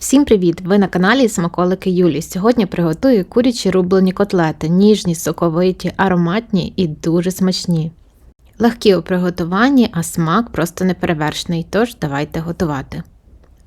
Всім привіт! Ви на каналі Смаколики Юлі. Сьогодні приготую курячі рублені котлети, ніжні, соковиті, ароматні і дуже смачні. Легкі у приготуванні, а смак просто неперевершений, тож давайте готувати.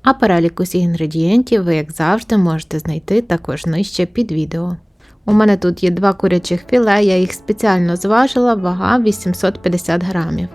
А перелік усіх інгредієнтів ви, як завжди, можете знайти також нижче під відео. У мене тут є два курячих філе, я їх спеціально зважила, вага 850 грамів.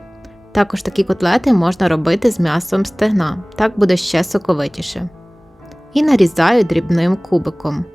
Також такі котлети можна робити з м'ясом стегна, так буде ще соковитіше. І нарізаю дрібним кубиком.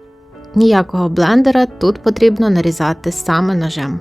Ніякого блендера тут потрібно нарізати саме ножем.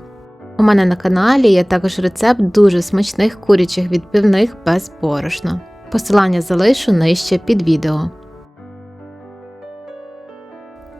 У мене на каналі є також рецепт дуже смачних курячих відбивних без борошна. Посилання залишу нижче під відео.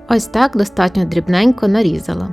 Ось так достатньо дрібненько нарізала.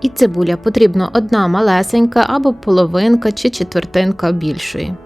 І цибуля потрібно одна малесенька або половинка чи четвертинка більшої.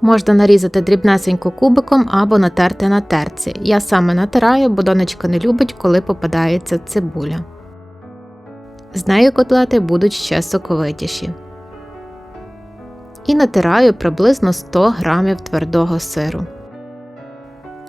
Можна нарізати дрібнесенько кубиком або натерти на терці. Я саме натираю, бо донечка не любить, коли попадається цибуля. З нею котлети будуть ще соковитіші. І натираю приблизно 100 г твердого сиру.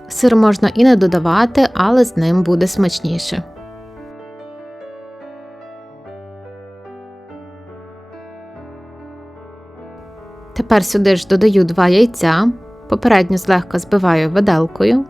Сир можна і не додавати, але з ним буде смачніше. Тепер сюди ж додаю 2 яйця, попередньо злегка збиваю виделкою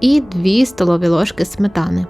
і 2 столові ложки сметани.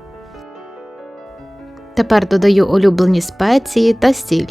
Тепер додаю улюблені спеції та сіль.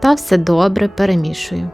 Та все добре перемішую.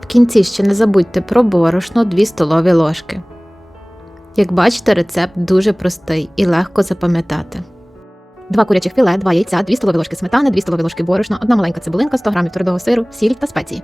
В кінці ще не забудьте про борошно 2 столові ложки. Як бачите, рецепт дуже простий і легко запам'ятати. 2 курячих філе, 2 яйця, 2 столові ложки сметани, 2 столові ложки борошна, 1 маленька цибулинка, 100 г твердого сиру, сіль та спеції.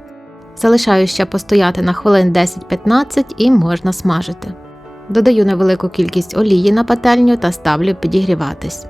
Залишаю ще постояти на хвилин 10-15 і можна смажити. Додаю невелику кількість олії на пательню та ставлю підігріватись.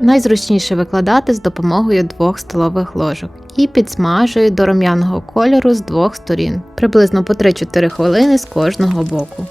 Найзручніше викладати з допомогою 2 столових ложок і підсмажую до рум'яного кольору з двох сторін, приблизно по 3-4 хвилини з кожного боку.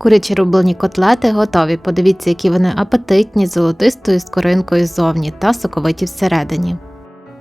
Курячі рублені котлети готові. Подивіться, які вони апетитні, з золотистою скоринкою ззовні та соковиті всередині.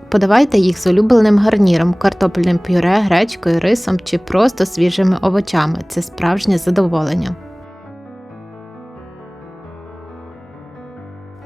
Подавайте їх з улюбленим гарніром, картопельним пюре, гречкою, рисом чи просто свіжими овочами це справжнє задоволення.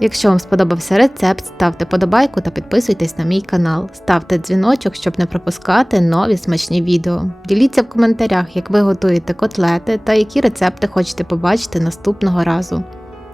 Якщо вам сподобався рецепт, ставте подобайку та підписуйтесь на мій канал. Ставте дзвіночок, щоб не пропускати нові смачні відео. Діліться в коментарях, як ви готуєте котлети та які рецепти хочете побачити наступного разу.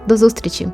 До зустрічі!